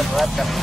ったのあったの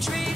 treat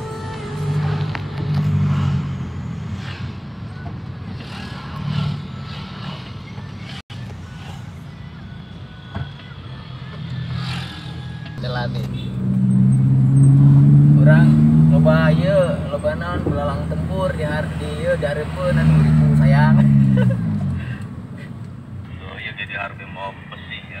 Jadi harus mau besi ya.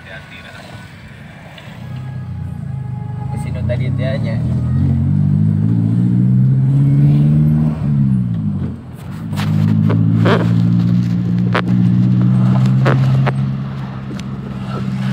Hati-hati lah. ke sini tadi teh nya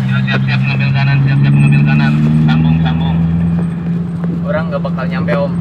Ya siap-siap ngambil kanan, siap-siap ngambil kanan. Sambung, sambung. orang nggak bakal nyampe om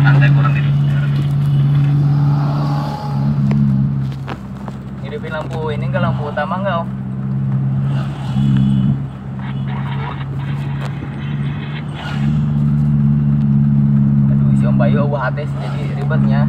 Santai kurang di hidupin lampu ini lampu utama enggak om? Aduh si om Bayu hati jadi ribetnya.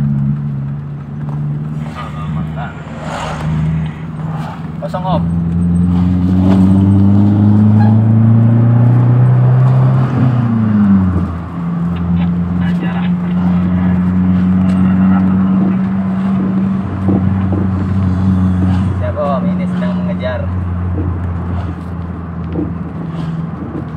Kosong om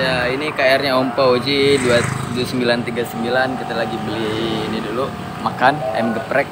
Ya ini KR-nya Om Pauji 2939 kita lagi beli ini dulu makan ayam geprek.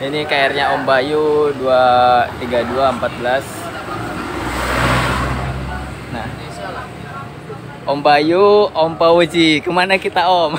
Ini KR-nya Om Bayu 23214. Nah, Om Bayu, Om Pauji. Ke mana kita Om?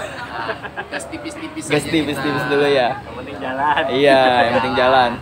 gas tipis-tipis Gas tipis-tipis dulu ya. Yang penting jalan. Iya, yang penting jalan.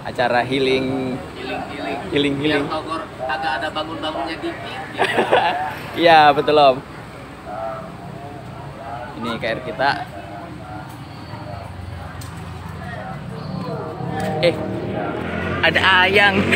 Acara healing, Healing-healing. healing, healing. Biar Togor agak ada bangun-bangunnya dikit. gitu. Iya, betul Om. Ini KR kita. Eh, ada ayang.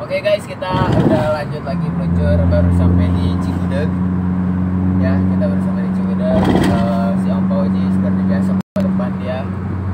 Oke guys, kita udah lanjut lagi meluncur baru sampai di Cigudeg. Ya, kita baru sampai di Cigudeg. Eh, si Om Pauji seperti biasa ke depan dia,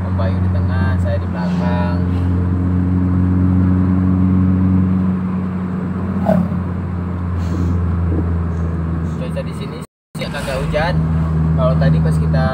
Om Bayu di tengah, saya di belakang. cuaca di sini sih kagak hujan kalau tadi pas kita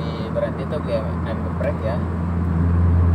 di berhenti tuh beli ayam geprek ya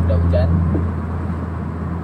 udah hujan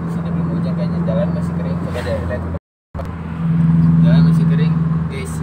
di sini belum hujan kayaknya jalan masih kering coba deh lihat ke depan. jalan masih kering guys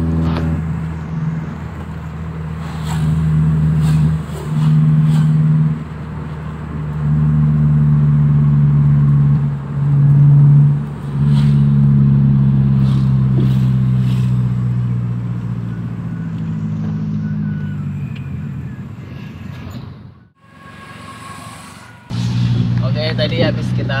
Oke tadi habis kita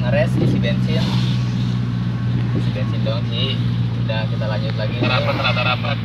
ngeres isi bensin isi bensin dong sih udah kita lanjut lagi nih. Rapat rata rapat.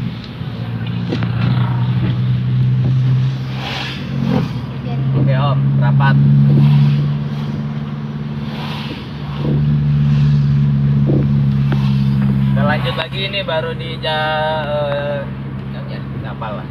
Oke om rapat. Kita lanjut lagi ini baru di ja eh, ya, apal lah.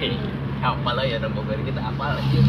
Apal lah ya orang Bogor kita apal aja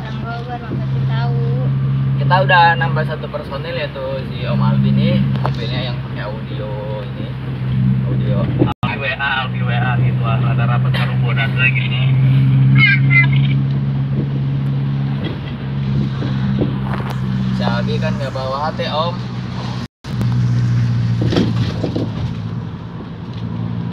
Orang Bogor mah pasti tahu. kita udah nambah satu personil yaitu si Om Alvin nih mobilnya yang pakai audio ini Alfi WA, Alfi WA gitu rada rapat bodas lagi nih. si Alvi kan nggak bawa hati Om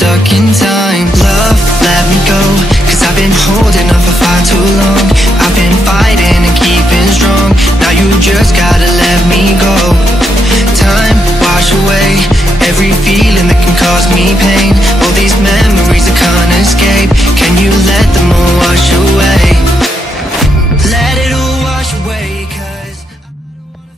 stuck in time.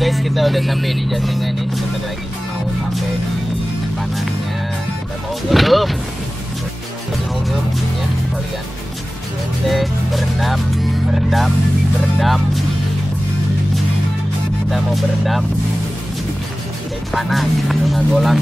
Guys kita udah sampai di Jatinga nih. Sebentar lagi mau sampai di panasnya. Kita mau ngelup. Mau ngelup ya kalian deh berendam berendam berendam. Kita mau berendam. Dari panas. Nggak golak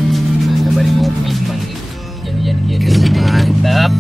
nah kembali ngopi pagi jadi jadi gini mantap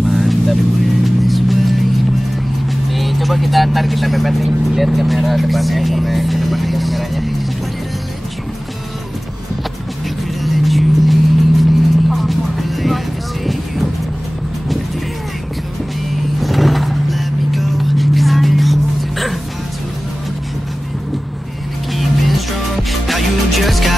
mantap coba kita antar kita pepet nih. Lihat kamera depannya sama yang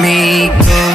me. go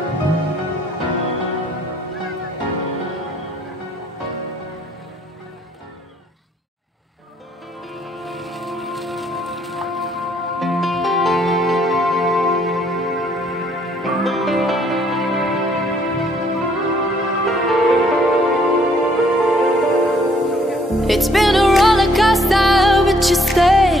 It's been a roller coaster, but you stayed.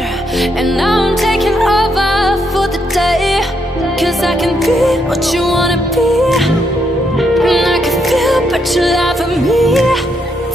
And now I'm taking over for the day. Cause I can be what you wanna be. And I can feel, but you laugh for me.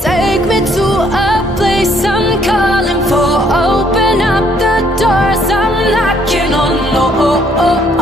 Take me to a place I'm calling for. Open up the doors, I'm knocking on. Oh, oh, oh.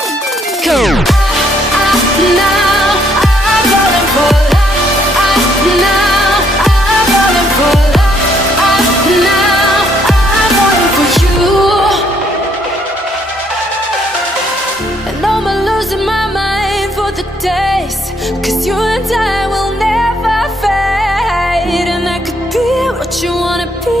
you wanna be.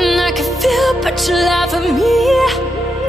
And I can feel but you lie for me.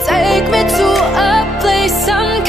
Take me to a place I'm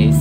guys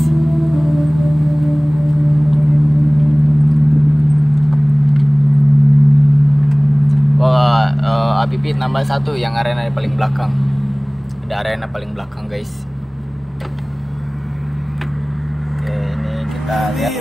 wah eh, uh, Apipit nambah satu yang arena di paling belakang. Ada arena paling belakang guys. Oke ini kita lihat.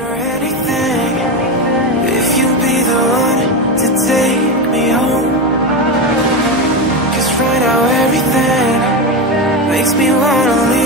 Right now everything makes me wanna leave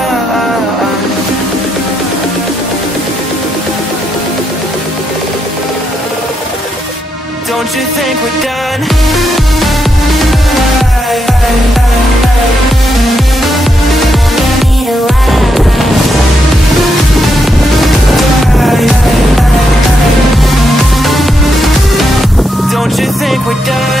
think we're done.